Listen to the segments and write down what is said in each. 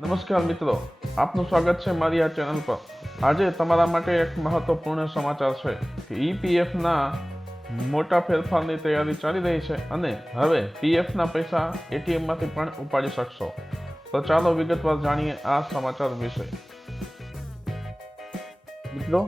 નમસ્કાર મિત્રો, આપનું સ્વાગત છે મારી આ ચેનલ પર. આજે તમારા માટે એક મહત્વપૂર્ણ સમાચાર છે કે ઈપીએફના મોટા ફેરફારની તૈયારી ચાલી રહી છે અને હવે પીએફના પૈસા એટીએમમાંથી પણ ઉપાડી શકશો. તો ચાલો વિગતવાર જાણીએ આ સમાચાર વિશે. મિત્રો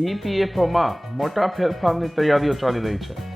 ઈપીએફઓમાં મોટા ફેરફારની તૈયારીઓ ચાલી રહી છે.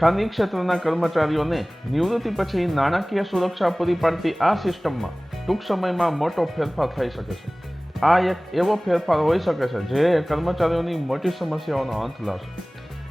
ખાનગી ક્ષેત્રના કર્મચારીઓને નિવૃત્તિ પછી નાણાકીય સુરક્ષા પૂરી પાડતી આ સિસ્ટમમાં ટૂંક સમયમાં મોટો ફેરફાર થઈ શકે છે. આ એક એવો ફેરફાર હોઈ શકે છે જે કર્મચારીઓની મોટી સમસ્યાઓનો અંત લાવશે.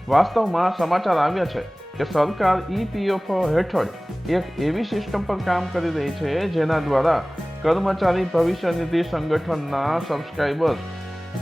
વાસ્તવમાં સમાચાર આવ્યા છે કે સરકાર ઈપીએફઓ હેઠળ એક એવી સિસ્ટમ પર કામ કરી રહી છે જેના દ્વારા કર્મચારી ભવિષ્ય નિધિ સંગઠનના સબસ્ક્રાઇબર્સ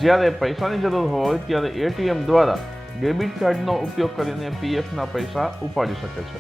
જ્યારે પૈસાની જરૂર હોય ત્યારે એટીએમ દ્વારા ડેબિટ કાર્ડનો ઉપયોગ કરીને પીએફના પૈસા ઉપાડી શકે છે.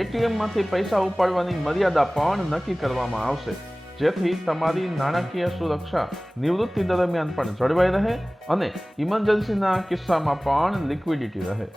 એટીએમમાંથી પૈસા ઉપાડવાની મર્યાદા પણ નક્કી કરવામાં આવશે, જેથી તમારી નાણાકીય સુરક્ષા નિવૃત્તિ દરમિયાન પણ જળવાઈ રહે અને ઇમરજન્સીના કિસ્સામાં પણ લિક્વિડિટી રહે.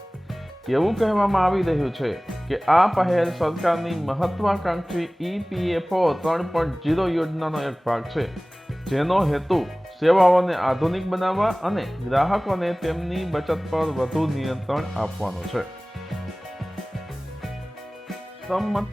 એવું કહેવામાં આવી રહ્યું છે કે આ પહેલ સરકારની મહત્વાકાંક્ષી ઈપીએફઓ ત્રણ પોઈન્ટ જીરો યોજનાનો એક ભાગ છે, જેનો હેતુ સેવાઓને આધુનિક બનાવવા અને ગ્રાહકોને તેમની બચત પર વધુ નિયંત્રણ આપવાનો છે. શ્રમ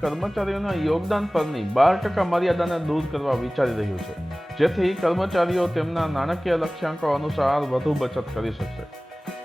કર્મચારીઓના યોગદાન પરની બાર ટકા મર્યાદાને દૂર કરવા વિચારી રહ્યું છે. જેથી કર્મચારીઓ તેમના નાણાકીય લક્ષ્યાંકો અનુસાર વધુ બચત કરી શકશે.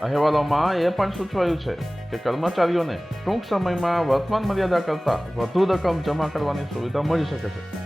અહેવાલોમાં એ પણ સૂચવાયું છે કે કર્મચારીઓને ટૂંક સમયમાં વર્તમાન મર્યાદા કરતાં વધુ રકમ જમા કરવાની સુવિધા મળી શકે છે.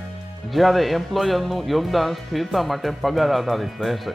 જ્યારે એમ્પ્લોયરનું યોગદાન સ્થિરતા માટે પગાર આધારિત રહેશે.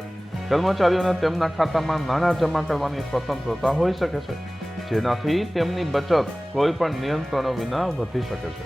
કર્મચારીઓને તેમના ખાતામાં નાણાં જમા કરવાની સ્વતંત્રતા હોઈ શકે છે, જેનાથી તેમની બચત કોઈ પણ નિયંત્રણો વિના વધી શકે છે.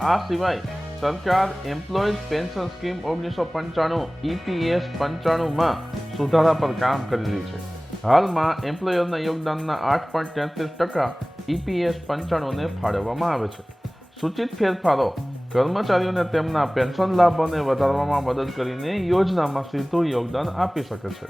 આ સિવાય, સરકાર એમ્પ્લોઈઝ પેન્શન સ્કીમ ઓગણીસો પંચાણું ઈપીએસ પંચાણુંમાં સુધારા પર કામ કરી રહી છે. હાલમાં એમ્પ્લોયરના યોગદાનના આઠ પોઈન્ટ તેત્રીસ ટકા ઈપીએસ પંચાણુંને ફાળવવામાં આવે છે. સૂચિત ફેરફારો. કર્મચારીઓને તેમના પેન્શન લાભોને વધારવામાં મદદ કરીને યોજનામાં સીધું યોગદાન આપી શકે છે.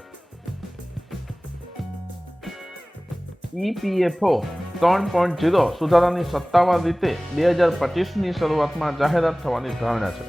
ઈપીએફઓ ત્રણ પોઈન્ટ જીરો સુધારાની સત્તાવાર રીતે બે હજાર પચીસની શરૂઆતમાં જાહેરાત થવાની ધારણા છે,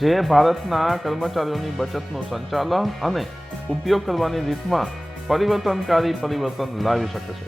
જે ભારતના કર્મચારીઓની બચતનું સંચાલન અને ઉપયોગ કરવાની રીતમાં પરિવર્તનકારી પરિવર્તન લાવી શકે છે.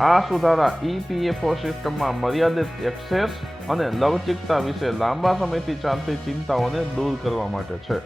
આ સુધારા ઈપીએફઓ સિસ્ટમમાં મર્યાદિત એક્સેસ અને લવચિકતા વિશે લાંબા સમયથી ચાલતી ચિંતાઓને દૂર કરવા માટે છે.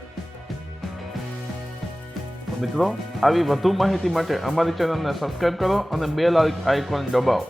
મિત્રો, આવી વધુ માહિતી માટે અમારી ચેનલને સબસ્ક્રાઇબ કરો અને બેલ આઇકોન દબાવો,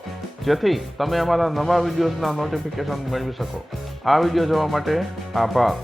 જેથી તમે અમારા નવા વિડીયોઝના નોટિફિકેશન મેળવી શકો. આ વીડિયો જોવા માટે આભાર.